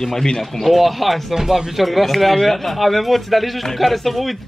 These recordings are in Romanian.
E mai bine acum. Oh, hai să-mi bag picior grasele, am, Gata? am emoții, dar nici nu știu Hai, care gata. să mă uit.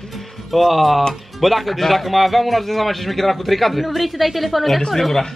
Oh, bă, dacă, deci Da. dacă mai aveam una, de seama ce șmecher era cu trei cadre. Nu vrei să dai telefonul La de acolo? desfigura.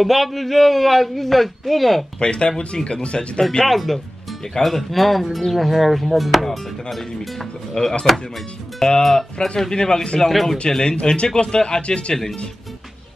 O bag piciorul la nu se spune. Păi stai puțin că nu se agită E bine. caldă. E caldă? Nu am gândit la să mă bag piciorul. Asta că n-are nimic. Uh, Asta ținem aici. Uh, fraților, bine v-am găsit la un Trebuie. nou challenge. În ce costă acest challenge?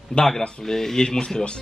Da, grasule, ești mustrios.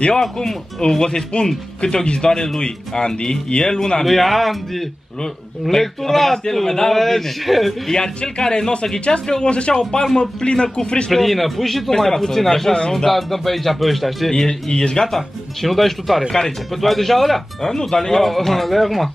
Eu acum uh, o să-i spun câte o ghicitoare lui Andy. El una Lui mie. Andy. Lui- Lecturatul, Păi, el, da, bă, bine. ce- Iar cel care nu o să ghicească o să-și ia o palmă plină cu frișcă. Plină, pui și tu Peste mai față, puțin de așa, puțin, nu da. da. dăm pe aici pe ăștia, știi? E, ești gata? Și nu dai și tu tare. Care începe? Păi tu ai deja alea. A, nu, dar le iau. Oh, acum. Le ai acum.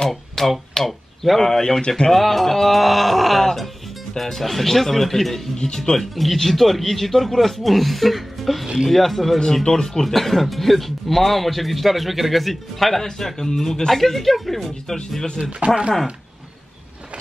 Au, au, au. Ia A, iau începe. Ah. Stai așa. Stai așa, să Ce căutăm scriu? repede. Ghicitori. Ghicitor, ghicitor cu răspuns. Ia să vedem. Ghicitori scurte. Mamă, ce ghicitoare șmecher găsi. Hai da. Stai așa, că nu găsi. Hai găsi chiar primul. Ghicitori și diverse...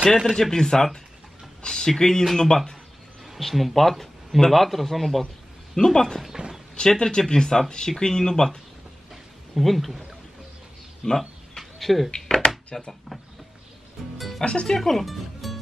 Ce le trece prin sat și câinii nu bat? Și nu bat? Nu Da. latră sau nu bat? Nu bat. Ce trece prin sat și câinii nu bat? Vântul. Da. Ce? Ceața. Așa scrie acolo.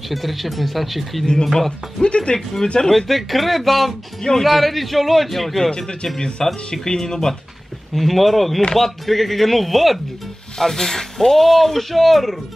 Ce trece prin sat și câinii nu bat? Uite-te, îți arăt. Păi te cred, dar Ia nu uite. are nicio Ia logică. uite, ce trece prin sat și câinii nu bat. Mă rog, nu bat, cred că, cred că nu văd. Ar fi... Oh, ușor!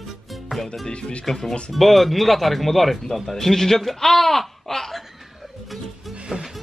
Ia uite-te, ești mișcă frumos. Bă, nu da tare că mă doare. Nu dau tare. Și nici încet că... A!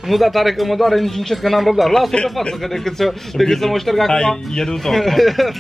A! Nu da tare că mă doare, nici încet că n-am răbdat. Lasă-o pe față, că decât să, decât să mă șterg acum... Hai, ia du-te acum.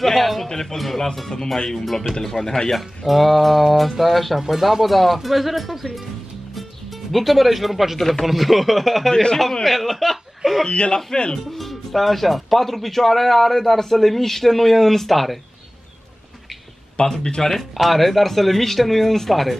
Da. Ia, ia tu telefonul meu, lasă să nu mai umblăm pe telefoane. Hai, ia. A, stai așa, păi da, bă, da. Văzut răspunsurile. Du-te, bă, de aici că nu-mi place telefonul meu. De e ce, la mă? fel. E la fel. Stai așa. Patru picioare are, dar să le miște nu e în stare. Patru picioare? Are, dar să le miște nu e în stare.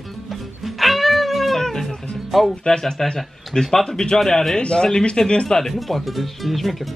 Au. Stai așa, stai așa. Deci patru picioare are și Da. se limiște nu e în stare. Nu poate, deci e șmecher.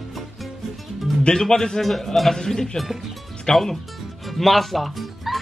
Deci nu poate să se... A, să-și uite picioare. Scaunul? Masa.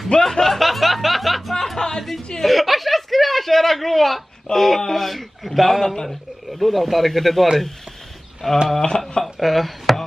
Bă! De ce? Așa scria, așa era gluma. Ai, Da, dau tare. nu dau tare că te doare. Ah, Uh, ah,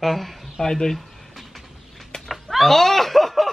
uh. Hai, doi. Oh,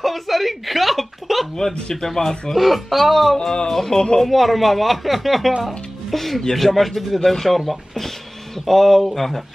am sărit în cap! Văd și pe masă. Au! Oh. Mă omoară mama! E Și am aș pe tine, dai ușa urma. Au! Așa.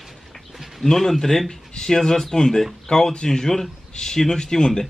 Nu-l întrebi și îți răspunde. Cauți în jur și nu știi unde.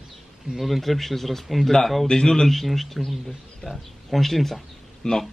Nu-l întreb și îți răspunde Da, caut deci nu-l- și nu știu unde. Da. Conștiința. Nu.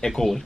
Ecoul.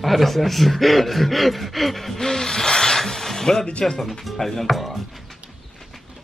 Are sens. Bă, dar de ce asta nu? Hai, vină cu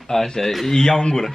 Așa, iau în gură.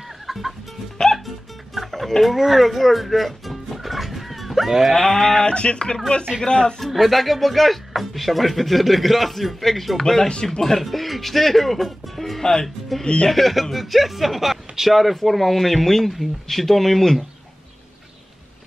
Aaaa, ce scârbos e gras! Băi, dacă băgași... Și am pe tine de gras, infect și o Bă, dai și păr. Știu! Hai, ia Ce să fac? Ce are forma unei mâini și tot nu-i mână?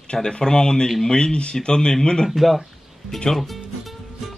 Ce are forma unei mâini și tot nu-i mână? Da. Piciorul?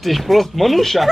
Ești prost, mănușa!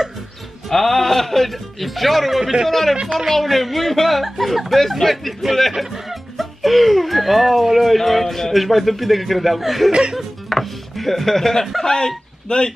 Aaaa, Piciorul, mă, piciorul are forma unei mâini, mă! Desmeticule! Aoleu, ești mai, Aoleu. ești mai tâmpit decât credeam. hai, dai!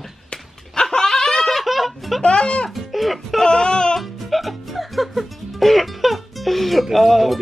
Au.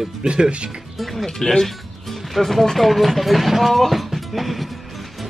Flash. Trebuie să dau scaunul ăsta de aici. Au.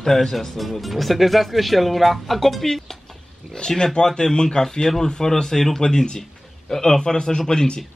Stai așa să văd. O să găsească și el una. A copii! Cine poate mânca fierul fără să-i rupă dinții? Uh, uh, fără să-și rupă dinții.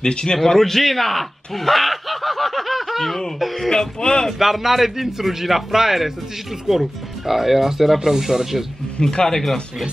Deci cine poate... Rugina! Știu. Scăpă! Dar n-are dinți Rugina, fraiere, să ții și tu scorul. A, era, asta era prea ușoară, ce Care grasule?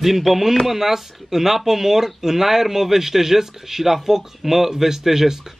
Din pământ mă nasc, în apă mor, în aer mă veștejesc și la foc mă vestejesc.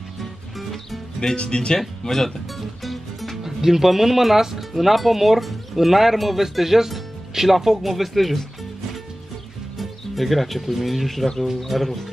Deci, din ce? Mă dată. Din pământ mă nasc, în apă mor, în aer mă vestejesc și la foc mă vestejesc. E grea ce pui mie, nici nu știu dacă are rost.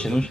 Cenușa?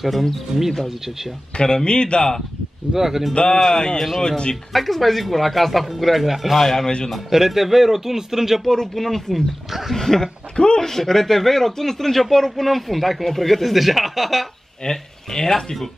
Cărămida zice ce ea. Cărămida! Da, că din Da, pământ e se naște, logic. Da. Hai că-ți mai zic una, că asta a făcut grea grea. Hai, am mai una. RTV rotund strânge părul până în fund. Cum? RTV rotund strânge părul până în fund. Hai că mă pregătesc deja. E, elasticul.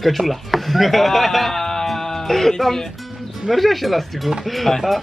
Căciula. Aaaa, de Am- ce? Mergea și elasticul. Hai.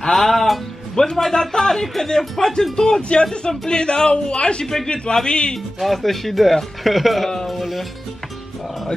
Da. A, Bă, nu mai da tare că ne facem toți, ia să-mi plină, au, am și pe gât, mami! Asta e și ideea. Aoleu.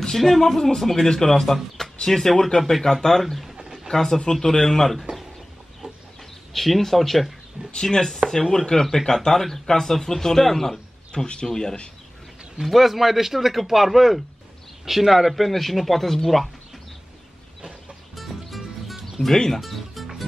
Cine m-a pus mă să mă gândesc eu la asta? Cine se urcă pe catarg ca să fluture în larg? Cin sau ce? Cine se urcă pe catarg ca să fluture Steagul. în larg? Tu știu iarăși. Bă, mai deștept decât par, bă! Cine are pene și nu poate zbura? Găina.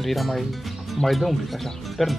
Era mai, mai dă un pic așa, pernă.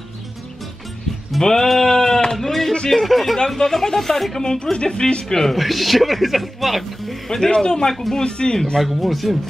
Bă, nu e ce dar nu dar mai da tare că mă umpluși de frișcă. Și ce vrei să fac? Păi deci tu mai cu bun simț. Mai cu bun simț.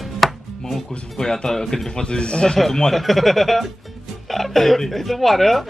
Mă, mă, cum să cu aia ta când pe față zici că tu moare. E să moară?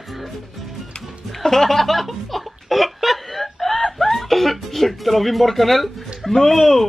Te lovim borcanel? Nu!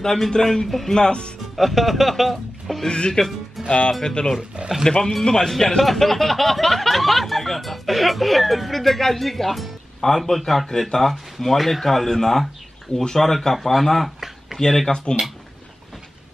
Dar mi intră în nas. Zici că... A, fetelor. De fapt, nu mai zic chiar așa. Mai gata. Îl prinde ca jica. Albă ca creta, moale ca lâna, ușoară ca pana, piere ca spuma.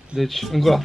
Deci, încă o dată.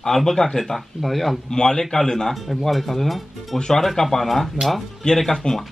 Albă ca creta, Da, e alb. moale ca lâna, E moale ca lâna. ușoară ca pana, Da? piere ca spuma.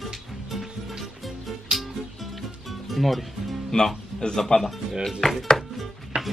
Nori. No, e zăpada.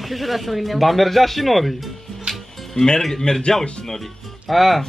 Ce să lasă mă gândeam? Dar mergea și norii. Merg, mergeau și norii. A,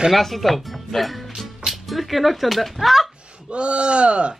că nasul tău. Da. Zic că în ochi ți-o dă. Aaaa!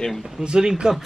E, Îmi sări în cap.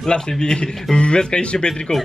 lasă bine. Vezi că aici și pe tricou.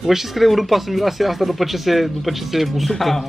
Vă știți că de urât poate să miroase asta după ce se, după ce se busucă?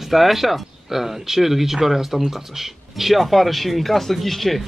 Stai așa. A, ce ghicitoare e asta mâncați așa? Și afară și în casă, ghiși ce?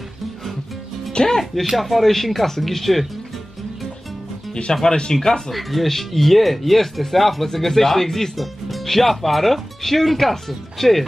Ce? E și afară, e și în casă, ghiși ce? Ești afară și în casă? E, și- e, este, se află, se găsește, Da? există. Și afară și în casă. Ce e?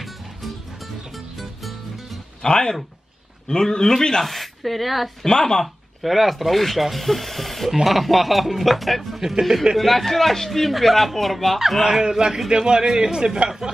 Aerul. Lu- lumina. Fereastră. Mama. Fereastra, ușa. Mama, bă, în același timp era vorba. La, la cât de mare este pe acolo.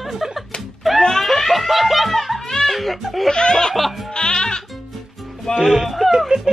Ma,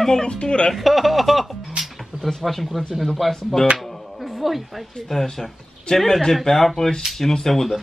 mă ustură. Trebuie să facem curățenie după aia să Da. Voi faceți. Stai așa. Ce merge pe apă și nu se udă?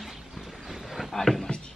Ai, eu nu știu.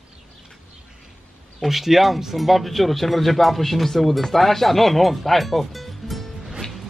O știam, să-mi bat piciorul ce merge pe apă și nu se udă. Stai așa, nu, nu, stai, oh.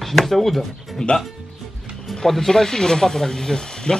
Și nu se udă. Da. Poate ți-o dai singur în față dacă ghicezi. Da.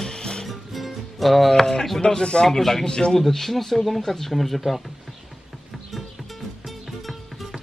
Uh, ce mă dau merge pe singur apă dacă și nu se ghicesc. udă. Ce nu se udă, mâncați că merge pe apă?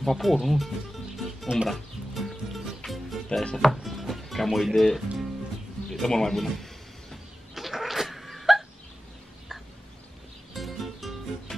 Vaporul, nu? Umbra. Stai așa. Că am o idee. E mult mai bună.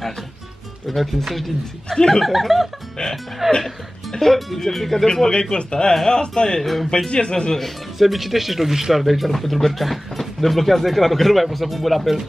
Așa. Pe care tinsești dinții. Știu. Dinți se pică de Când bol. băgai cu asta. Aia, asta e. Păi ce să... să- Sebi, citește și o ghicitoare de aici lui Petru Bercea. Deblochează ecranul, că nu mai pot să pun mâna pe el.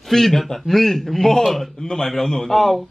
Feed Gata. me more. Nu mai vreau, nu. nu. Au.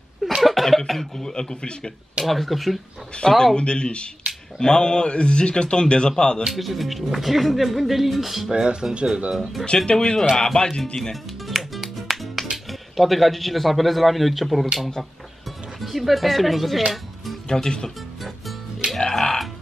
Dacă fiind cu, cu frișcă. Aveți căpșuni? Suntem Au. buni de linși. Mamă, zici că stăm de zăpadă. Ce știi, Sebi, știu? Eu sunt de bun de linci. Păi asta încerc, dar... Ce te uiți, bă? A, bagi în tine. Toate gagicile să apeleze la mine, uite ce păruri am în cap. Și bătaia Asta ta nu și găsești. ea. Ia uite și tu.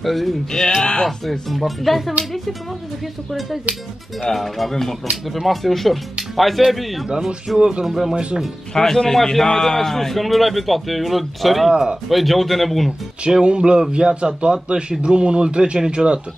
Ia! Ce Asta e, să-mi bat Dar piciorul. să vedeți ce frumos o să fie să o curățați de pe A, avem mă prof. De pe masă e ușor. Hai, Sebi! Dar nu știu eu, că nu prea mai sunt. Hai, Cum să nu mai Sebi, fie mai de mai hai. sus, că nu le luai pe toate, eu le sări. Ah. Păi, ce uite nebunul. Ce umblă viața toată și drumul nu-l trece niciodată?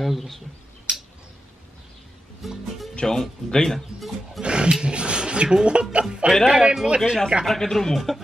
Ia zi, răspuns. Ce om? Găina. Păi era aia cu găina să treacă drumul.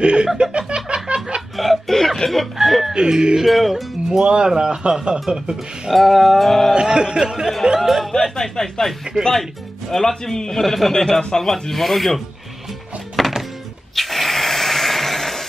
Ce? Moara! Aaaa. Stai, stai, stai, stai, stai. Luați-mi mă telefon de aici, salvați-l, vă rog eu.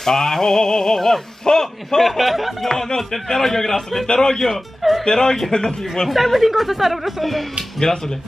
Ah, ho, ho, ho, ho, ho, ho, Nu, nu, te, te rog eu, grasule, te rog eu, te rog eu, nu fi bun. Stai puțin că o să sară răspunsul. Grasule.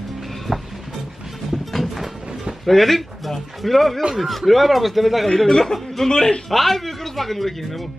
Pregătit? Da. Vino, vino, vino. Vino mai aproape să te vezi dacă vino, vino. Nu, nu urechi. Hai, vino, că nu-ți facă în ureche, e nebun.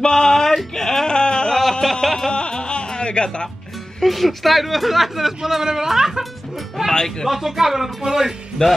Maica! Gata. Stai, nu, hai să ne spălăm repede. Maica. Luați o cameră după noi. Da.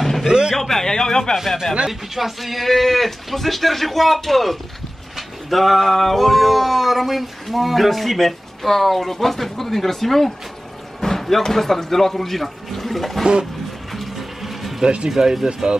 Iau pe aia, iau, iau pe aia, pe aia, pe aia. E picioasă, e... Nu se șterge cu apă. Da, Oh, rămâi... Mamă. Grăsime. Aoleu, bă, asta e făcută din grăsime, mă? Ia cu ăsta de, de luat rugina. Dar știi că ai de asta.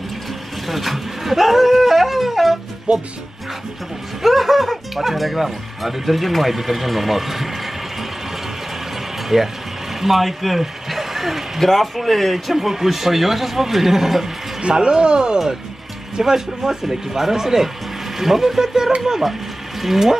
Pops. Facem reclamă. A detergent mai detergent normal. Ia. Maică! Grafule, ce-mi făcut? Păi eu ce-ați făcut? Salut! Ce faci frumosule, chimarosule? Mă mâncă te rog, mama. Mua?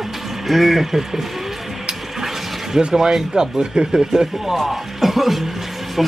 Vezi că mai ai în cap, bă.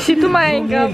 Și tu mai ai în cap.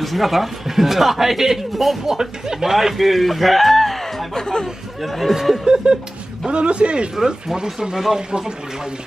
Eu sunt gata? Hai, ești bobot. Maică! Bă, dar nu se ești prost. Mă duc să-mi dau un prosopul mai bine.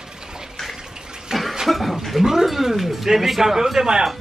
De mic, pe unde mai am?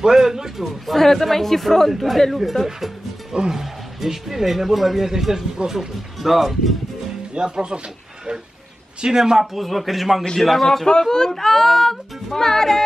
Bă, nu știu. Să arătăm mai și frontul de luptă. Ești plin, ești nebun, mai bine să ștergi cu prosopul. Da. Ia prosopul. Cine m-a pus, bă, că nici m-am gândit la Cine așa m-a ceva? Făcut om mare!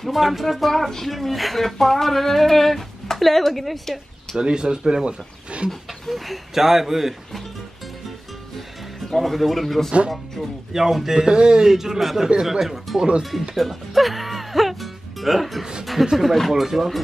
Nu m-a întrebat și mi se pare. Le mă gândim și eu. Să le să-l spere măta. Ce ai, bă? Mamă cât de urât miroase fac piciorul. Ia uite, Hei, ce lumea ce trebuie mai ceva. folosit de la. Ce mai folosim acum?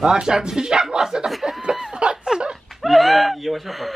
Așa, și acum să da. Eu- Eu așa fac.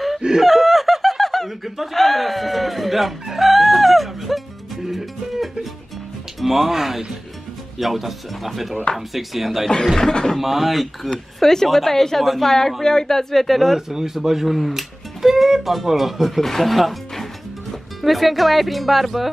Când întoarce camera să se văd unde am. Întoarce camera. Maică. Ia uitați, la fetelor, am sexy and I do. Maică. Să vezi ce Bă, bătaie dacă așa tu după aia. animal. Cu ia uitați, fetelor. Bă, să nu uiți să bagi un pip acolo. Vezi că încă mai ai prin barbă.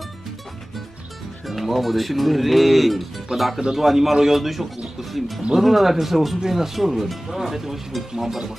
Mamă, deci Și nu rechi. Păi dacă dădu animalul, eu îl duc și eu cu, cu simplu. Bă, nu, dar dacă se usucă e nasol, bă. Uite-mă și voi cum am barba.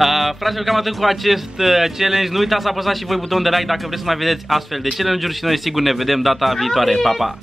Uh, fraților, cam atât cu acest uh, challenge. Nu uitați să apăsați și voi butonul de like dacă vreți să mai vedeți astfel de challenge-uri și noi sigur ne vedem data viitoare. Pa, pa!